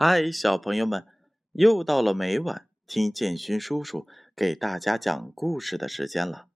嗨，小朋友们，又到了每晚听建勋叔叔给大家讲故事的时间了。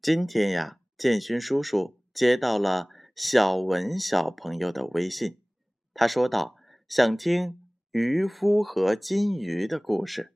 今天呀，建勋叔叔接到了小文小朋友的微信，他说道：“想听渔夫和金鱼的故事，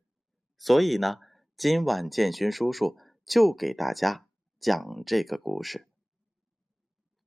所以呢，今晚建勋叔叔就给大家讲这个故事。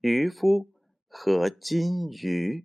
渔夫和金鱼。”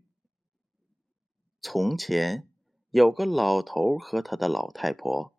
从前，有个老头和他的老太婆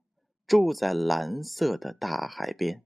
住在蓝色的大海边。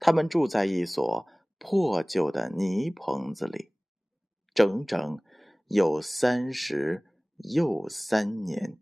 他们住在一所破旧的泥棚子里，整整有三十又三年。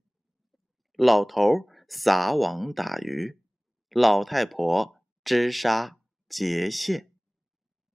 老头撒网打鱼，老太婆织纱结线。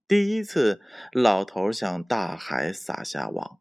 第一次，老头向大海撒下网。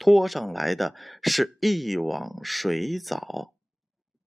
拖上来的是一网水藻，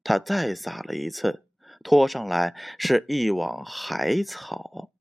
他再撒了一次，拖上来是一网海草，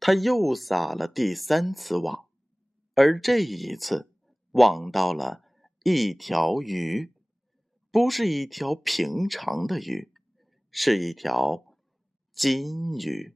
他又撒了第三次网，而这一次网到了一条鱼，不是一条平常的鱼，是一条金鱼。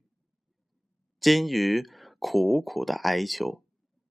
金鱼苦苦的哀求，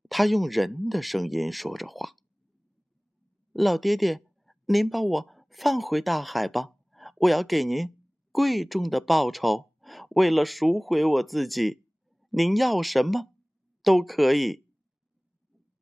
他用人的声音说着话。老爹爹，您把我放回大海吧！我要给您贵重的报酬。为了赎回我自己，您要什么都可以。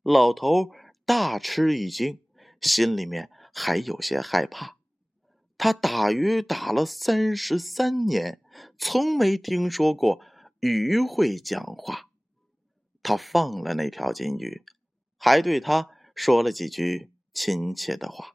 老头大吃一惊，心里面还有些害怕。他打鱼打了三十三年，从没听说过鱼会讲话。他放了那条金鱼，还对他说了几句。亲切的话。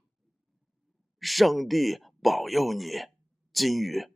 上帝保佑你，金鱼。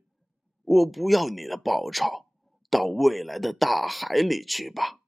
我不要你的报酬，到未来的大海里去吧，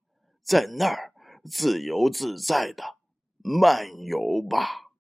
在那儿自由自在的漫游吧。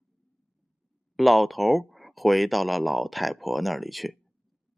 老头回到了老太婆那里去，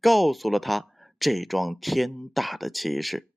告诉了他这桩天大的奇事。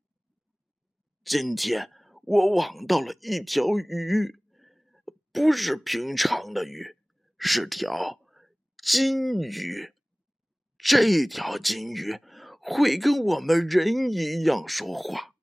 今天我网到了一条鱼。不是平常的鱼，是条金鱼。这条金鱼会跟我们人一样说话。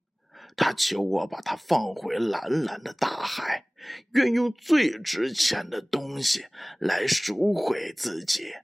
他求我把它放回蓝蓝的大海，愿用最值钱的东西来赎回自己。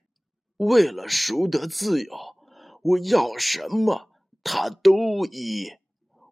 为了赎得自由，我要什么他都依。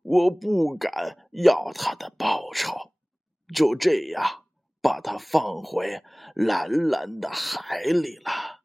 我不敢要他的报酬。就这样。把它放回蓝蓝的海里了。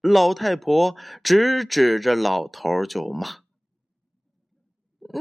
老太婆直指着老头就骂：“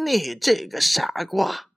你这个傻瓜，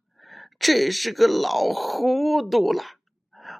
这是个老糊涂了，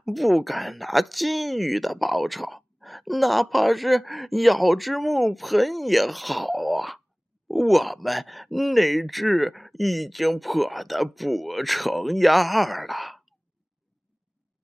不敢拿金鱼的报酬，哪怕是咬只木盆也好啊！我们那只已经破得不成样了。”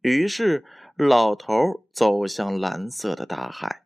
于是，老头走向蓝色的大海，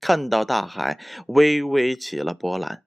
看到大海微微起了波澜。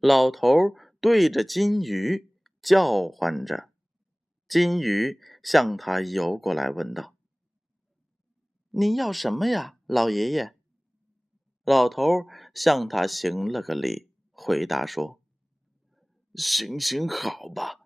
老头对着金鱼叫唤着，金鱼向他游过来，问道：“您要什么呀，老爷爷？”老头向他行了个礼，回答说：“行行好吧，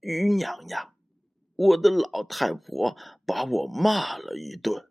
鱼娘娘。”我的老太婆把我骂了一顿，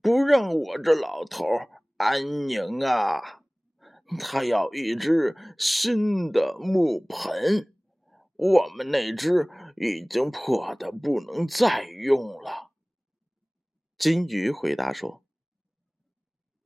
不让我这老头安宁啊！她要一只新的木盆，我们那只已经破的不能再用了。金鱼回答说：“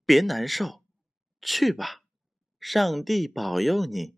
别难受，去吧，上帝保佑你，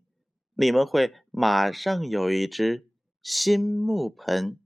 你们会马上有一只新木盆。”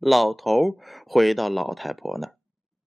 老头回到老太婆那儿，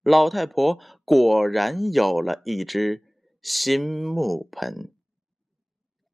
老太婆果然有了一只新木盆。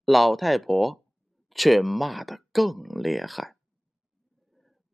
老太婆却骂得更厉害：“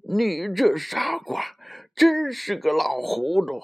你这傻瓜，真是个老糊涂！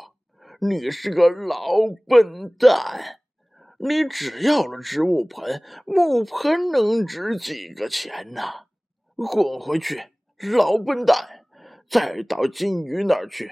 你是个老笨蛋！你只要了植物盆，木盆能值几个钱呢？滚回去，老笨蛋！”再到金鱼那儿去，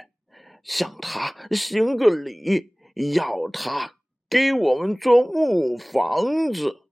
向他行个礼，要他给我们做木房子。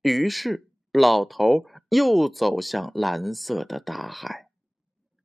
于是，老头又走向蓝色的大海，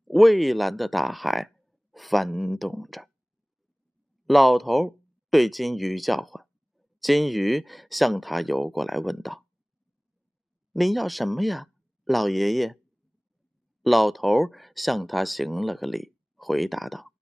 蔚蓝的大海翻动着。老头对金鱼叫唤，金鱼向他游过来，问道：“您要什么呀，老爷爷？”老头向他行了个礼，回答道：“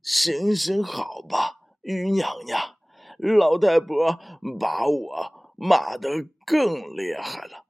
行行好吧，鱼娘娘。老太婆把我骂得更厉害了，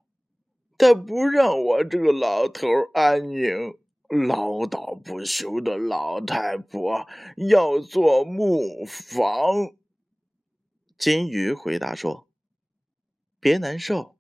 她不让我这个老头安宁。唠叨不休的老太婆要做木房。”金鱼回答说：“别难受，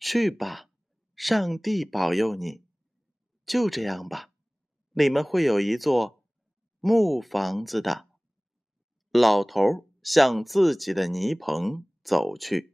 去吧，上帝保佑你。”就这样吧，你们会有一座木房子的。老头向自己的泥棚走去，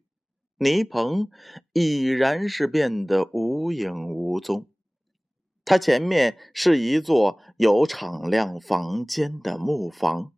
泥棚已然是变得无影无踪。他前面是一座有敞亮房间的木房，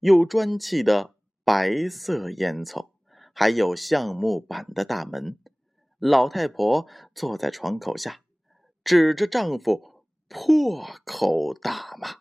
有砖砌的白色烟囱，还有橡木板的大门。老太婆坐在窗口下。指着丈夫破口大骂：“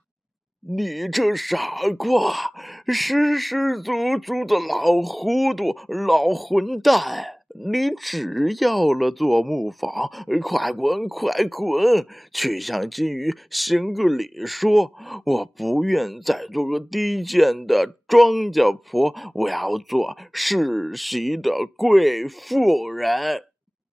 你这傻瓜，实实足足的老糊涂、老混蛋！你只要了座木房，快滚，快滚，去向金鱼行个礼，说我不愿再做个低贱的庄稼婆，我要做世袭的贵妇人。”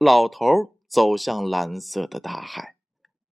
老头。走向蓝色的大海，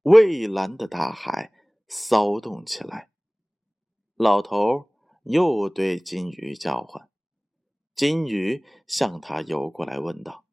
蔚蓝的大海骚动起来。老头又对金鱼叫唤，金鱼向他游过来，问道：“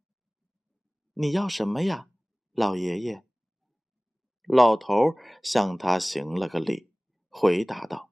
你要什么呀，老爷爷？”老头向他行了个礼，回答道：“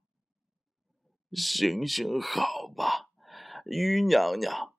行行好吧，鱼娘娘。”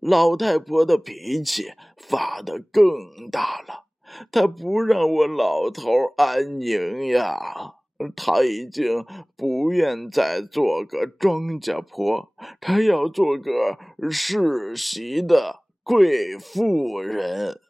老太婆的脾气发得更大了，她不让我老头安宁呀。她已经不愿再做个庄稼婆，她要做个世袭的贵妇人。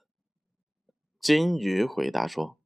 金鱼回答说：“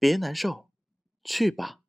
别难受，去吧，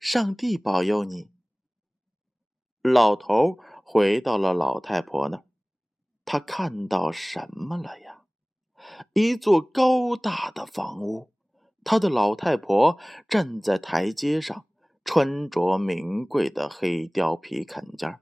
上帝保佑你。”老头回到了老太婆那。他看到什么了呀？一座高大的房屋，他的老太婆站在台阶上，穿着名贵的黑貂皮坎肩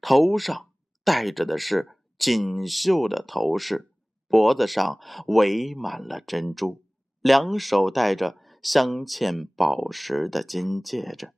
头上戴着的是锦绣的头饰，脖子上围满了珍珠，两手戴着镶嵌宝石的金戒指，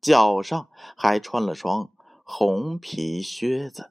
脚上还穿了双红皮靴子。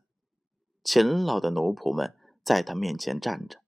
勤劳的奴仆们在他面前站着，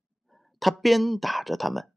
他鞭打着他们，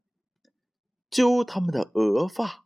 揪他们的额发。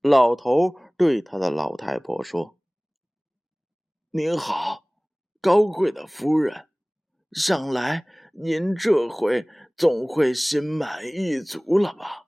老头对他的老太婆说：“您好，高贵的夫人，想来您这回总会心满意足了吧？”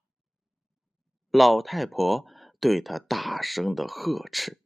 老太婆对他大声的呵斥，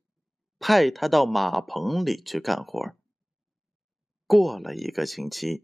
派他到马棚里去干活。过了一个星期，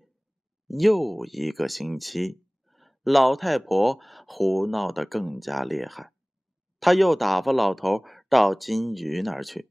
又一个星期，老太婆胡闹得更加厉害。她又打发老头到金鱼那儿去。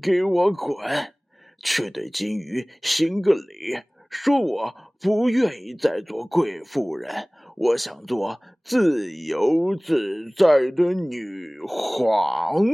给我滚！去对金鱼行个礼，说我不愿意再做贵妇人，我想做自由自在的女皇。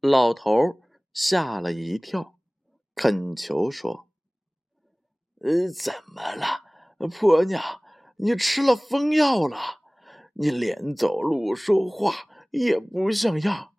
老头吓了一跳。恳求说：“呃，怎么了，婆娘？你吃了疯药了？你连走路说话也不像样，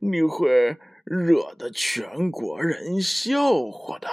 你会惹得全国人笑话的。”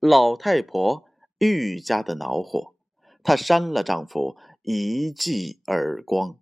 老太婆愈加的恼火，她扇了丈夫一记耳光：“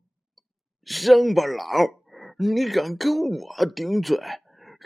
乡巴佬，你敢跟我顶嘴？”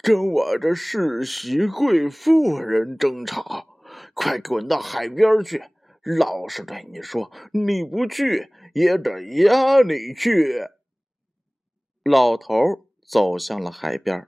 跟我这世袭贵妇人争吵，快滚到海边去！老实对你说，你不去也得押你去。老头走向了海边，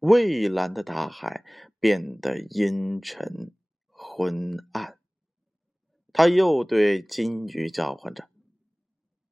蔚蓝的大海变得阴沉昏暗。他又对金鱼叫唤着，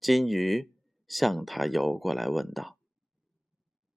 金鱼向他游过来，问道：“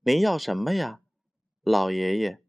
您要什么呀，老爷爷？”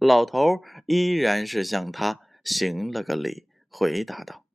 老头依然是向他行了个礼，回答道：“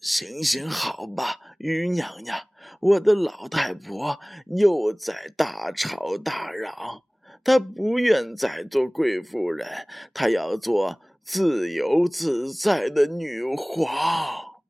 行行好吧，于娘娘，我的老太婆又在大吵大嚷，她不愿再做贵妇人，她要做自由自在的女皇。”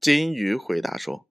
金鱼回答说：“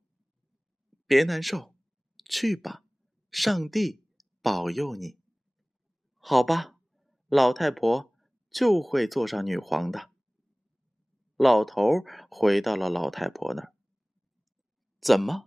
别难受，去吧，上帝保佑你。”好吧。老太婆就会坐上女皇的。老头回到了老太婆那儿。怎么，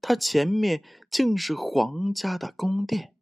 他前面竟是皇家的宫殿？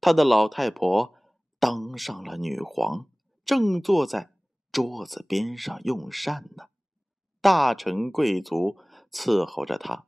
他的老太婆当上了女皇，正坐在桌子边上用膳呢。大臣贵族伺候着他，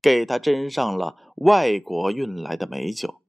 给他斟上了外国运来的美酒。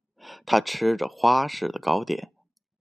他吃着花式的糕点。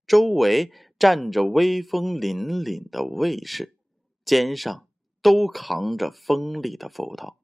周围站着威风凛凛的卫士，肩上都扛着锋利的斧头。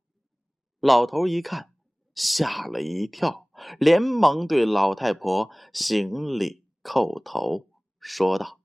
老头一看，吓了一跳，连忙对老太婆行礼叩头，说道：“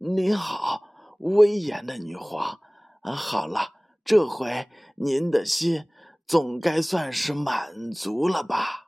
您好，威严的女皇。好了，这回您的心总该算是满足了吧？”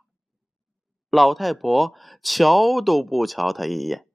老太婆瞧都不瞧他一眼。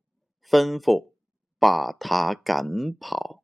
吩咐把他赶跑。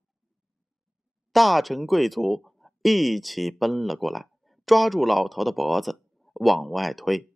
大臣贵族一起奔了过来，抓住老头的脖子往外推。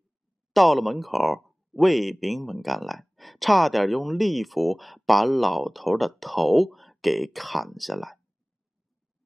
到了门口，卫兵们赶来，差点用利斧把老头的头给砍下来。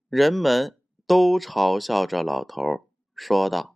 人们都嘲笑着老头，说道：“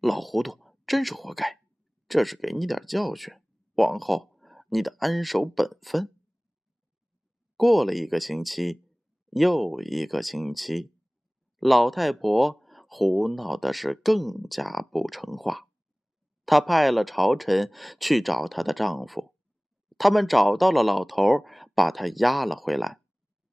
老糊涂，真是活该！这是给你点教训，往后。”你的安守本分。过了一个星期，又一个星期，老太婆胡闹的是更加不成话。她派了朝臣去找她的丈夫，他们找到了老头，把他押了回来。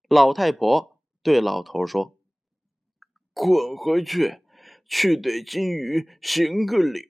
老太婆对老头说：“滚回去，去对金鱼行个礼。”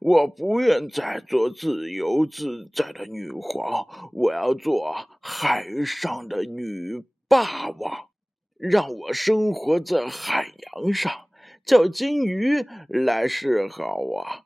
我不愿再做自由自在的女皇，我要做海上的女霸王。让我生活在海洋上，叫金鱼来侍候我，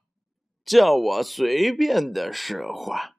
叫我随便的使唤。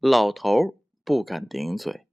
老头不敢顶嘴，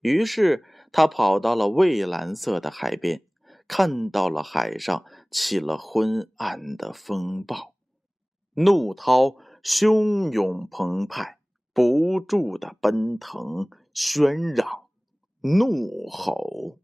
于是他跑到了蔚蓝色的海边，看到了海上起了昏暗的风暴。怒涛汹涌澎湃，不住的奔腾、喧嚷、怒吼。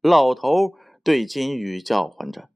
老头对金鱼叫唤着，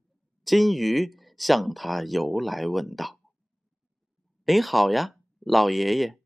金鱼向他游来，问道：“你好呀，老爷爷。”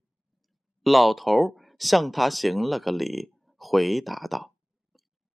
老头向他行了个礼，回答道：“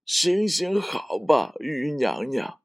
行行好吧，于娘娘。”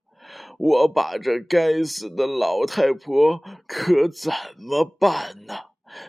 我把这该死的老太婆可怎么办呢？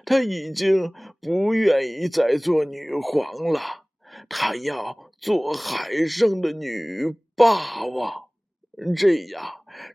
她已经不愿意再做女皇了，她要做海上的女霸王，这样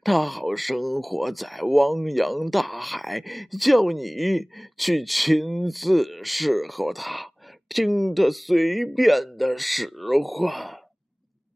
她好生活在汪洋大海，叫你去亲自侍候她，听她随便的使唤。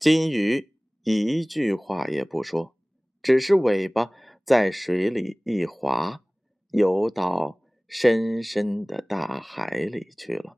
金鱼一句话也不说。只是尾巴在水里一划，游到深深的大海里去了。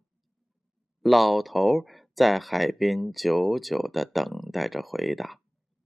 老头在海边久久的等待着回答，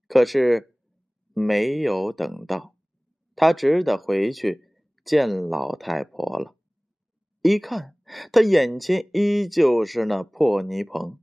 可是没有等到，他只得回去见老太婆了。一看，他眼前依旧是那破泥棚，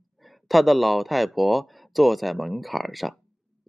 他的老太婆坐在门槛上，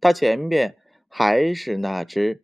他前边。还是那只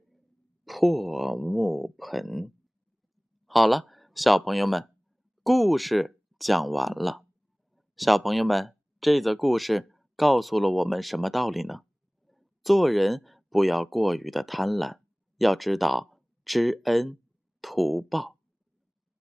破木盆。好了，小朋友们，故事讲完了。小朋友们，这则故事告诉了我们什么道理呢？做人不要过于的贪婪，要知道知恩图报。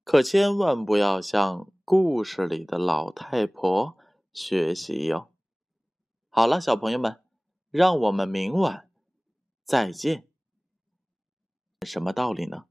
可千万不要向故事里的老太婆学习哟。好了，小朋友们，让我们明晚再见。什么道理呢？